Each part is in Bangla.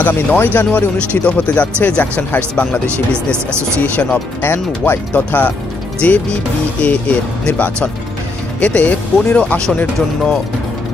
আগামী নয় জানুয়ারি অনুষ্ঠিত হতে যাচ্ছে Jackson Heights Bangladeshi business association of N Y তথা জেবিবিএ এর নির্বাচন। এতে পনেরো আসনের জন্য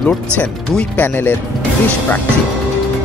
লড়ছেন দুই প্যানেলের ত্রিশ প্রার্থী।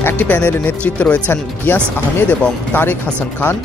একটি প্যানেলের নেতৃত্বে রয়েছেন গিয়াস আহমেদ এবং তারেক হাসান খান।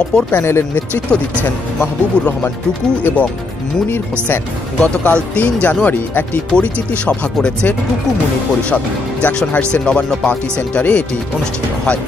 অপর প্যানেলের নেতৃত্ব দিচ্ছেন মাহবুবুর রহমান টুকু এবং মুনির হোসেন। গতকাল তিন জানুয়ারি একটি পরিচিতি সভা করেছে টুকু মুনির পরিষদ। জ্যাকসন হাইটসের নবান্ন পার্টি সেন্টারে এটি অনুষ্ঠিত হয়।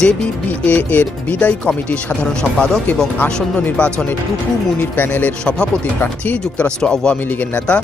জেবিবিএ এর বিদায়ী কমিটির সাধারণ সম্পাদক এবং আসন্ন নির্বাচনে টুকু মুনির প্যানেলের সভাপতি প্রার্থী যুক্তরাষ্ট্র আওয়ামী লীগের নেতা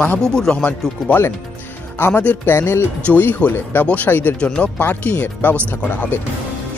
মাহবুবুর রহমান টুকু বলেন, আমাদের প্যানেল জয়ী হলে ব্যবসায়ীদের জন্য পার্কিংয়ের ব্যবস্থা করা হবে।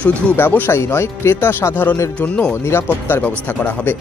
শুধু ব্যবসায়ী নয়, ক্রেতা সাধারণের জন্য নিরাপত্তার ব্যবস্থা করা হবে।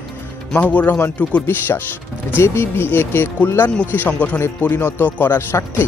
মাহবুর রহমান, টুকুর বিশ্বাস। জেবিবিএ কে কল্যাণমুখী সংগঠনে পরিণত করার স্বার্থেই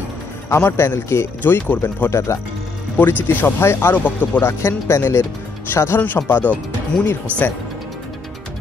আমার প্যানেলকে জয়ী করবেন ভোটাররা। পরিচিতি সভায় আরও বক্তব্য রাখেন প্যানেলের সাধারণ সম্পাদক মুনির হোসেন।